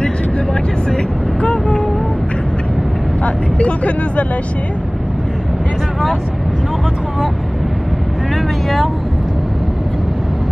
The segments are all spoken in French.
L'équipe de bras cassés. Coucou ah, Coco nous a lâchés. Et devant, nous retrouvons le meilleur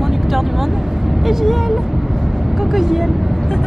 conducteur du monde. Et JL Coco JL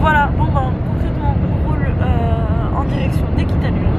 Voilà, bon ben, concrètement, on roule euh, en direction d'Equitalion.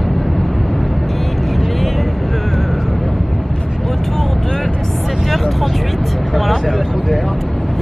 Et il est euh, autour de 7h38. Voilà. C'est un trou d'air.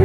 Et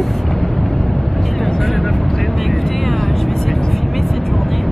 donc, Ça, j'ai pas montré. bah, écoutez, euh, je vais essayer de vous filmer cette journée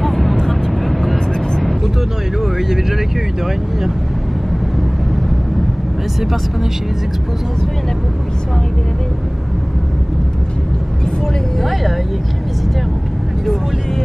pour vous montrer un petit peu comment ça se passe. Auto dans Hello, euh, il y avait déjà la queue 8h30. Bah, c'est parce qu'on est chez les exposants. il y en a beaucoup qui sont arrivés la veille. Il faut les. Ouais, il y a, il y a écrit visiteur. Il faut les.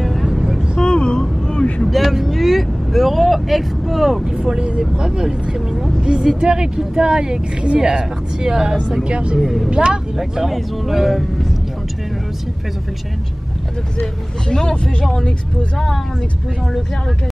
euh, Bienvenue Euro Expo. Il faut les épreuves, les très mignons. Visiteur Equita, il y a écrit. Je suis partie à 5h, j'ai fait le Là D'accord. Mais ils ont le, ils font le challenge aussi. Enfin, ils ont fait le challenge. Donc vous avez remis des Sinon, on fait genre en exposant, hein, en exposant Leclerc, Leclerc.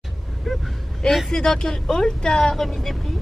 Et c'est dans quel hall t'as remis des prix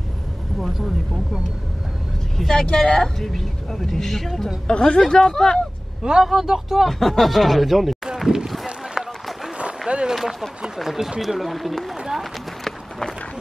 Bon, attends, on n'y est pas encore. C'est à quelle heure Débile. Ah, mais t'es chiante. Rajoute-en pas Oh, rendors-toi Ce que j'allais dire, on est. Sportifs. On te suit, vous tenez.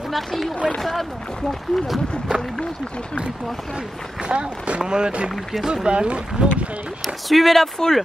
C'est marqué You Welcome. Sportifs, là-bas, c'est pour les bons, c'est pour ceux qui font un cheval. On va mettre les caisse sur Léo. non, je serais riche. Suivez la foule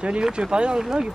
Tiens, Léo, tu veux parler dans le vlog?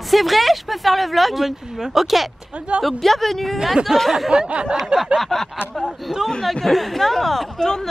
C'est vrai, je peux faire le vlog. Ok, Attends. donc bienvenue Tourne la Non Tourne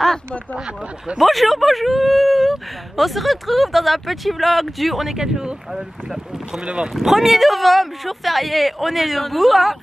Ah. ce matin, moi. Bonjour, bonjour On se retrouve dans un petit vlog du... On est quel jour Ah, là, le coup, là. 1er novembre. 1er novembre, jour férié, on est debout hein,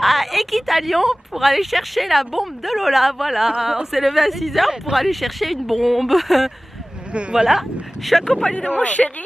à Equitalion pour aller chercher la bombe de Lola. Voilà, on s'est levé à 6h pour aller chercher une bombe. voilà, je suis accompagnée de mon chéri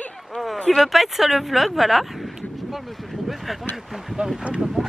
qui veut pas être sur le vlog, voilà. Je crois que je me suis trompé ce matin, j'ai pris une barre au sol, papa.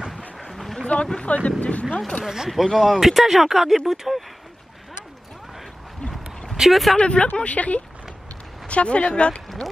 Vous auriez pu trouver des petits chemins quand même. hein. Putain, j'ai encore des boutons. Tu veux faire le vlog, mon chéri? Tiens, fais le vlog. Non.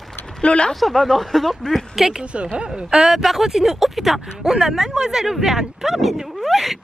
Lola? Non, ça va, non, non plus. Quelque- Ça, ça va. euh. Euh, par contre, nous... Oh putain, on a Mademoiselle Auvergne parmi nous.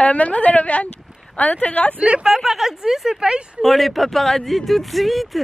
Euh, Mademoiselle Auvergne, en intégration. Les paparazzi, c'est pas ici. Oh, les paparazzi, tout de suite.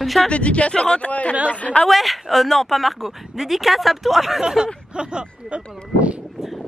Une petite dédicace à rentre- Benoît et Margot. Ah ouais euh, Non, pas Margot. Dédicace à toi.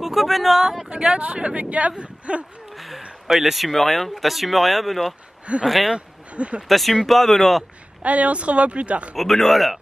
Coucou Benoît, regarde, je suis avec Gab. Oh, il assume rien. T'assumes rien, Benoît? Rien? T'assumes pas, Benoît? Allez, on se revoit plus tard. Oh, Benoît, là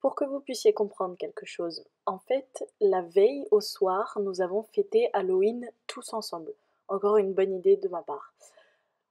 Pour que vous puissiez comprendre quelque chose, en fait, la veille au soir, nous avons fêté Halloween tous ensemble. Encore une bonne idée de ma part.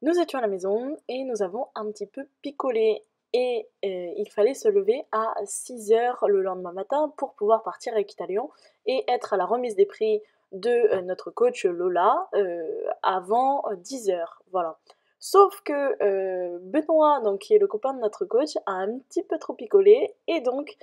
Nous étions à la maison et nous avons un petit peu picolé. Et euh, il fallait se lever à 6h le lendemain matin pour pouvoir partir à Equitalion et être à la remise des prix de euh, notre coach Lola euh, avant 10h. Voilà. Sauf que Benoît, donc, qui est le copain de notre coach, a un petit peu trop picolé et donc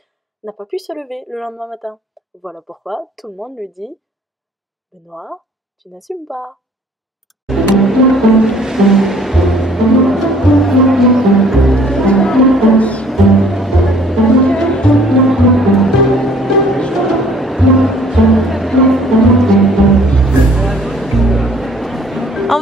n'a pas pu se lever le lendemain matin. Voilà pourquoi tout le monde lui dit Benoît, tu n'assumes pas.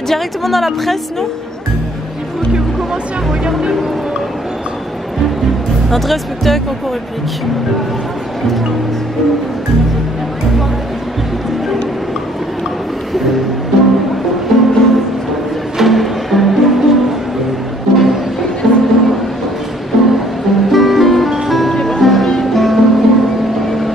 Va directement dans la presse, non Il faut que vous commenciez à regarder vos. Entrée spectacle, concours réplique.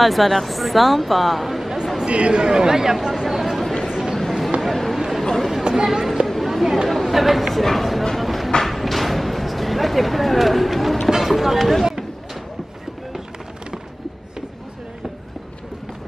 Ah, ça a l'air sympa. Là, il y a plein de. Ça va d'ici là. Là, t'es prêt. Dans la loge.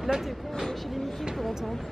Là, t'es prêt chez les Mickey pour entendre.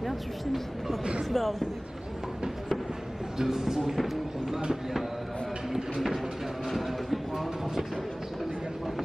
Viens, tu filmes. C'est grave.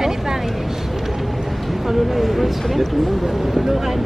Elle n'est pas arrivée. Lola, elle est sur les- Laura, et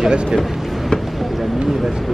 Il reste il reste.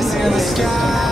Il sky,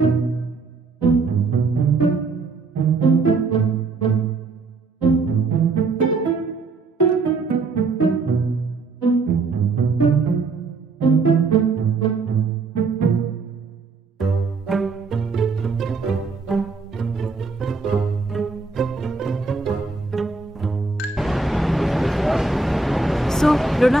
So, Lola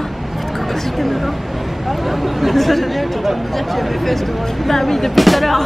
C'est génial, t'es en train de me dire qu'il y a mes fesses devant la Bah oui, depuis tout à l'heure.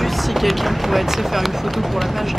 Juste si quelqu'un pouvait se faire une photo pour la page.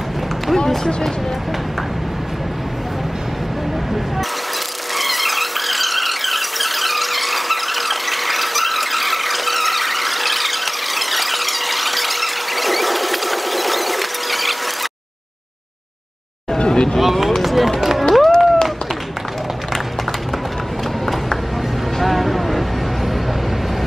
Oui, bien sûr.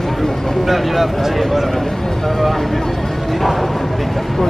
tout le monde.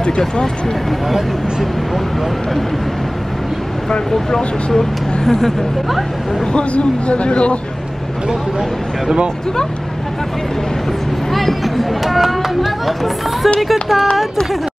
tu vois. Enfin, un gros plan sur ce. un gros zoom bien violent. C'est bon. Allez, euh, bravo. Cotate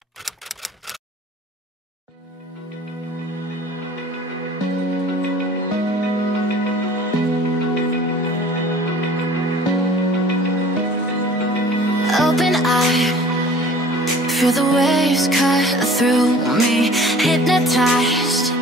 waves cut through me Hypnotized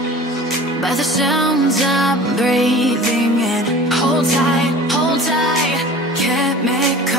by the sounds I'm breathing in. Hold tight, hold tight, can't make